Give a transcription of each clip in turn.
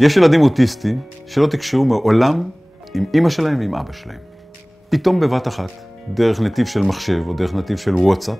יש ילדים אוטיסטים שלא תקשרו מעולם עם אימא שלהם ועם אבא שלהם. פתאום בבת אחת, דרך נתיב של מחשב או דרך נתיב של וואטסאפ,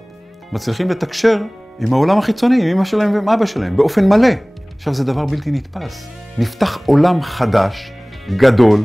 מצליחים לתקשר עם העולם החיצוני, עם אמא שלהם ועם אבא שלהם, באופן מלא. עכשיו, זה דבר בלתי נתפס. נפתח עולם חדש, גדול,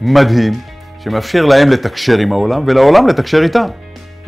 מדהים, שמאפשר להם לתקשר עם העולם ולעולם לתקשר איתם.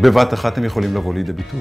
בבת אחת הם יכולים לבוא לידי ביטוי.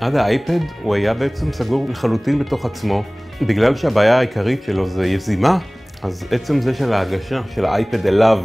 עד האייפד הוא היה בעצם סגור לחלוטין בתוך עצמו, בגלל שהבעיה העיקרית שלו זה יזימה, אז עצם זה של ההגשה של האייפד אליו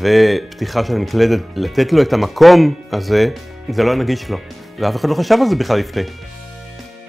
ופתיחה של המקלדת, לתת לו את המקום הזה, זה לא נגיש לו. ואף אחד לא חשב על זה בכלל לפני.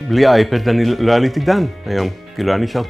בלי האייפד אני לא היה לי תגדן היום, כאילו היה נשאר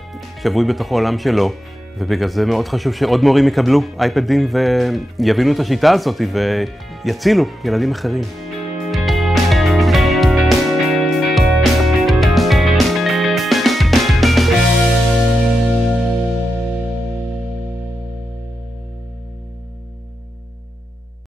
שבוי בתוך העולם שלו, ובגלל זה מאוד חשוב שעוד מורים יקבלו אייפדים ויבינו את השיטה הזאת ויצילו ילדים אחרים.